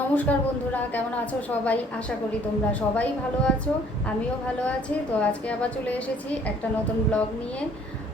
নমস্কার বন্ধুরা, কেমন আছো সবাই? আশা করি তোমরা সবাই ভালো আছো, আমিও ভালো আছি। তো আজকে আবার চলে এসেছি একটা নতুন ব্লগ নিয়ে।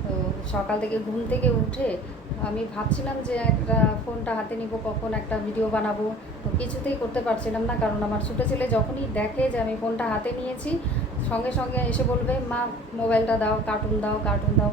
তো সকাল থেকে ঘুম থেকে উঠে আমি ভাবছিলাম যে একটা ফোনটা হাতে নিব, কখন একটা ভিডিও বানাবো। তো কিছুতেই করতে পারছিলাম না, কারণ আমার ছোটো ছেলে যখনই দেখে যে আমি ফোনটা হাতে নিয়েছি, সঙ্গে সঙ্গে এসে বলবে, মা, মোবাইলটা দাও কার্টুন দাও কার্টুন দাও।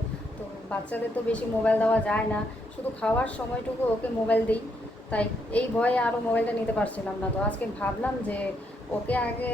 বাচ্চাদের তো বেশি মোবাইল দেওয়া যায় না। শুধু খাওয়ার সময়টুকু ওকে মোবাইল দিই। তাই এই ভয়ে আরও মোবাইলটা নিতে পারছিলাম না তো। আজকে ভাবলাম যে ওকে আগে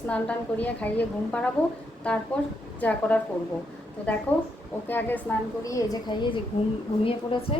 স্নান টান করিয়ে খাইয়ে ঘুম পাড়াবো, তারপর যা করার করব। তো দেখো, ওকে আগে স্নান করিয়ে এই যে খাইয়ে যে ঘুম ঘুমিয়ে পড়েছে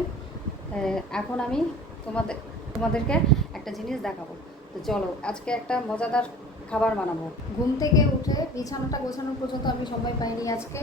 এখন আমি তোমাদের, তোমাদেরকে একটা জিনিস দেখাবো। তো চলো, আজকে একটা মজাদার খাবার বানাবো। ঘুম থেকে উঠে বিছানাটা গোছানো পর্যন্ত আমি সময় পাইনি আজকে।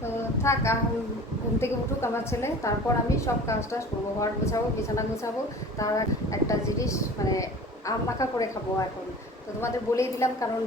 তো থাক ঘুম থেকে উঠুক আমার ছেলে, তারপর আমি সব কাজ টাজ করব, ঘর গোছাবো, বিছানা গোছাবো, তার একটা জিনিস মানে আম মাখা করে খাব এখন। তো তোমাদের বলেই দিলাম, কারণ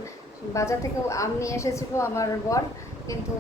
বাজার থেকেও আম নিয়ে এসেছিল আমার বর, কিন্তু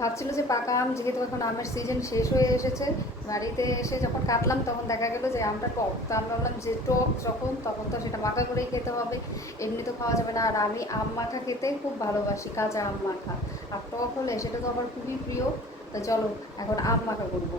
ভাবছিল যে পাকা আম, যেহেতু এখন আমের সিজন শেষ হয়ে এসেছে, বাড়িতে এসে যখন কাটলাম তখন দেখা গেলো যে আমটা টক তো আমরা বললাম যে টক যখন, তখন তো সেটা মাখা করেই খেতে হবে, এমনি তো খাওয়া যাবে না। আর আমি আম মাখা খেতে খুব ভালোবাসি, কাঁচা আম মাখা। আর টক হলে সেটা তো আমার খুবই প্রিয়। তো চলো, এখন আম মাখা করব।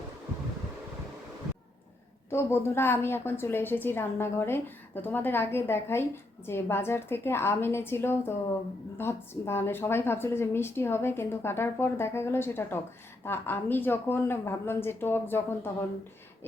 তো বন্ধুরা, আমি এখন চলে এসেছি রান্নাঘরে। তো তোমাদের আগে দেখাই যে বাজার থেকে আম এনেছিল। তো ভাব মানে সবাই ভাবছিল যে মিষ্টি হবে, কিন্তু কাটার পর দেখা গেল সেটা টক। তা আমি যখন ভাবলাম যে টক যখন, তখন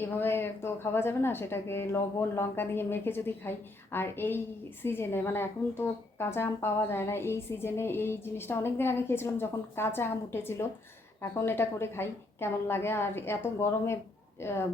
এভাবে তো খাওয়া যাবে না, সেটাকে লবণ, লঙ্কা দিয়ে মেখে যদি খাই। আর এই সিজনে মানে এখন তো কাঁচা আম পাওয়া যায় না, এই সিজনে এই জিনিসটা অনেক দিন আগে খেয়েছিলাম, যখন কাঁচা আম উঠেছিল। এখন এটা করে খাই, কেমন লাগে? আর এত গরমে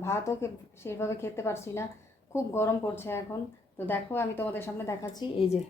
ভাতও সেইভাবে খেতে পারছি না। খুব গরম পড়ছে এখন। তো দেখো, আমি তোমাদের সামনে দেখাচ্ছি। এই যে।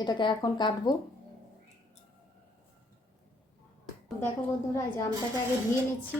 এটাকে এখন কাটবো। দেখো বন্ধুরা, এই যে আমটাকে আগে ধুয়ে নিচ্ছি।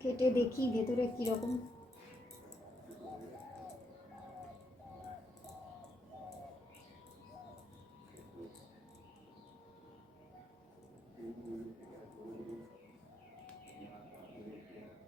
কেটে দেখি ভেতরে কীরকম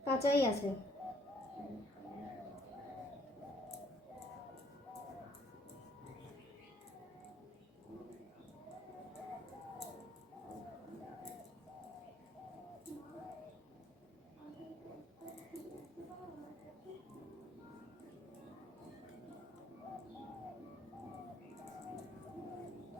কাঁচাই আছে।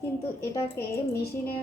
কিন্তু এটাকে মেশিনে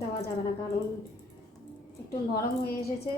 দেওয়া যাবে না কারণ একটু নরম হয়ে এসেছে।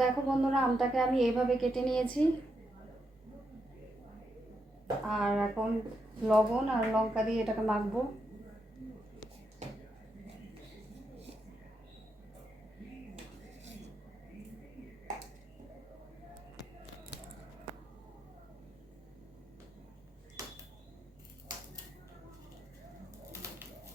দেখো বন্ধুরা, আমটাকে আমি এইভাবে কেটে নিয়েছি। আর এখন লবণ আর লঙ্কা দিয়ে এটাকে মাখবো।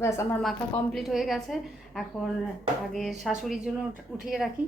ব্যাস, আমার মাখা কমপ্লিট হয়ে গেছে। এখন আগে শাশুড়ির জন্য উঠিয়ে রাখি।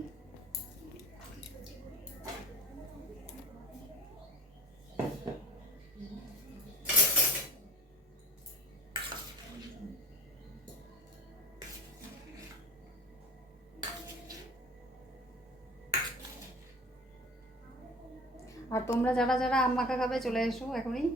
আর তোমরা যারা যারা আম মাখা খাবে চলে এসো এখনই।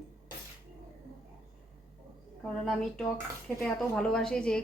কারণ আমি টক খেতে এত ভালোবাসি যে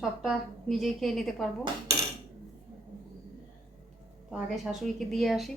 সবটা নিজেই খেয়ে নিতে পারব। তো আগে শাশুড়িকে দিয়ে আসি।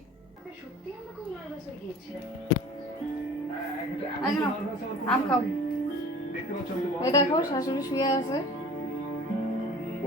আম খাও। এই দেখো শাশুড়ি শুয়ে আছে।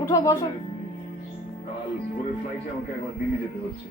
উঠো বসো। কাল ভোরের ফ্লাইটে আমাকে একবার দিল্লি যেতে হচ্ছে।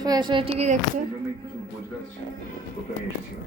শুয়ে শুয়ে টিভি দেখছে। কিছু আমি এসেছিলাম?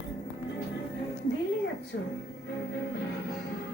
দিল্লি যাচ্ছ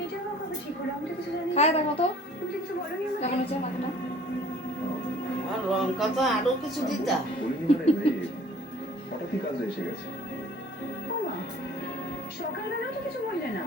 এটা আমার কবে ঠিক হলো আমি তো কিছু জানি খায় দেখো তো। তুমি কিছু বলোনি আমাকে। কেমন হচ্ছে মাথাটা? আর লঙ্কা তো আরও কিছু দিতা। বলিনি মানে রে হঠাৎই কাজে এসে গেছে। সকালবেলাও তো কিছু বললে না।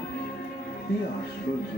কি আশ্চর্য।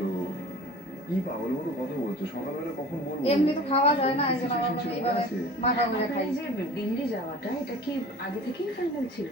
কি পাগল মতো কথা বলছো? সকালবেলা কখন বলব? এমনি তো খাওয়া যায় না এই জন্য আমার এইভাবে মাখা করে খাই যে দিল্লি যাওয়াটা এটা কি আগে থেকেই ফাইনাল ছিল?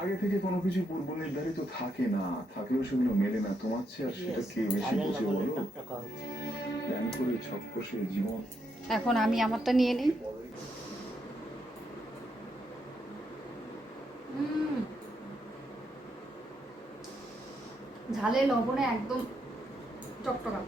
আগে থেকে কোনো কিছু পূর্ব নির্ধারিত থাকে না থাকলেও সেগুলো মেলে না। তোমার চেয়ে আর সেটা কে বেশি বোঝে বলো? প্ল্যান করে ছক কষে জীবন। এখন আমি আমারটা নিয়ে নিই। ঝালে লবণে একদম চকটকা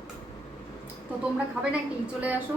তো তোমরা খাবে নাকি? চলে আসো।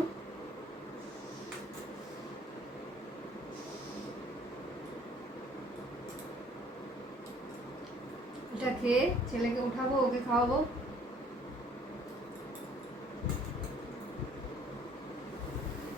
এটা খেয়ে ছেলেকে উঠাবো, ওকে খাওয়াবো।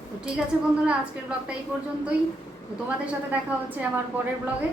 তো ঠিক আছে বন্ধুরা, আজকের ব্লগটা এই পর্যন্তই। তো তোমাদের সাথে দেখা হচ্ছে আমার পরের ব্লগে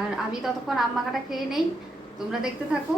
আর আমি ততক্ষণ আম মাখাটা খেয়ে নেই। তোমরা দেখতে থাকো।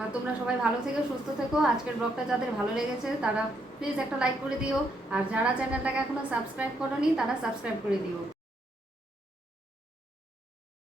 আর তোমরা সবাই ভালো থেকো, সুস্থ থেকো। আজকের ব্লগটা যাদের ভালো লেগেছে, তারা প্লিজ একটা লাইক করে দিও। আর যারা চ্যানেলটাকে এখনও সাবস্ক্রাইব করোনি, তারা সাবস্ক্রাইব করে দিও।